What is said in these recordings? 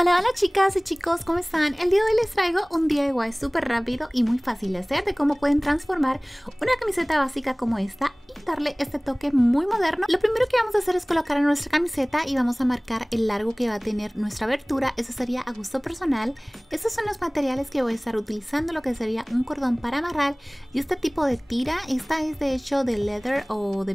Hola, hola chicas y chicos, ¿cómo están? El día de hoy les traigo un DIY súper rápido y muy fácil de hacer de cómo pueden transformar una camiseta básica como esta darle este toque muy moderno. Lo primero que vamos a hacer es colocar en nuestra camiseta y vamos a marcar el largo que va a tener nuestra abertura. Eso sería a gusto personal. Estos son los materiales que voy a estar utilizando, lo que sería un cordón para amarrar y este tipo de tira. Esta es de hecho de leather o de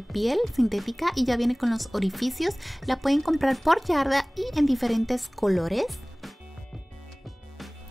piel sintética y ya viene con los orificios. La pueden comprar por yarda y en diferentes colores.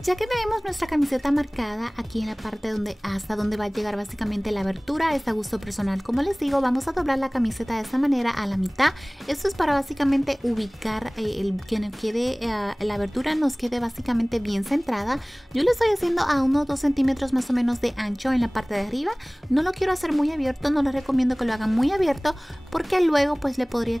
Ya que tenemos nuestra camiseta marcada aquí en la parte donde hasta donde va a llegar básicamente la abertura, es a gusto personal. Como les digo, vamos a doblar la camiseta de esta manera a la mitad. Esto es para básicamente ubicar eh, el que nos quede, eh, la abertura nos quede básicamente bien centrada. Yo lo estoy haciendo a unos 2 centímetros más o menos de ancho en la parte de arriba. No lo quiero hacer muy abierto, no les recomiendo que lo hagan muy abierto porque luego pues le podría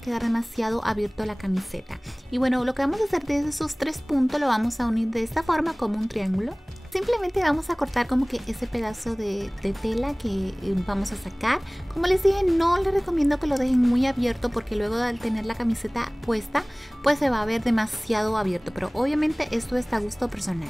quedar demasiado abierto la camiseta. Y bueno, lo que vamos a hacer desde esos tres puntos lo vamos a unir de esta forma un triángulo. Simplemente vamos a cortar como que ese pedazo de, tela que eh, vamos a sacar. Como les dije, no les recomiendo que lo dejen muy abierto porque luego al tener la camiseta puesta, pues se va a ver demasiado abierto. Pero obviamente esto está a gusto personal.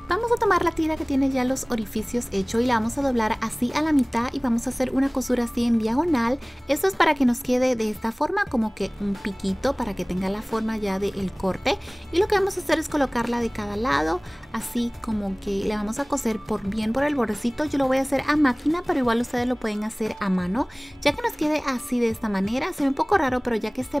Vamos a tomar la tira que tiene ya los orificios hecho y la vamos a doblar así a la mitad y vamos a hacer una cosura así en diagonal. Esto es para que nos quede de esta forma como que un piquito para que tenga la forma ya del corte. Y lo que vamos a hacer es colocarla de cada lado así como que le vamos a coser por bien por el bordecito. Yo lo voy a hacer a máquina pero igual ustedes lo pueden hacer a mano. Ya que nos quede así de esta manera, se ve un poco raro pero ya que esté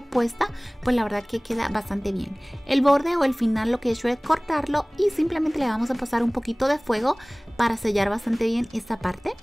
puesta pues la verdad que queda bastante bien. El borde o el final lo que he hecho es cortarlo y simplemente le vamos a pasar un poquito de fuego para sellar bastante bien esta parte.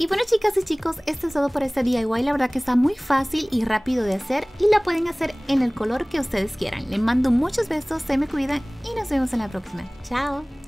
Y bueno chicas y chicos, esto es todo por este DIY, la verdad que está muy fácil y rápido de hacer y la pueden hacer en el color que ustedes quieran. Les mando muchos besos, se me cuidan y nos vemos en la próxima. Chao.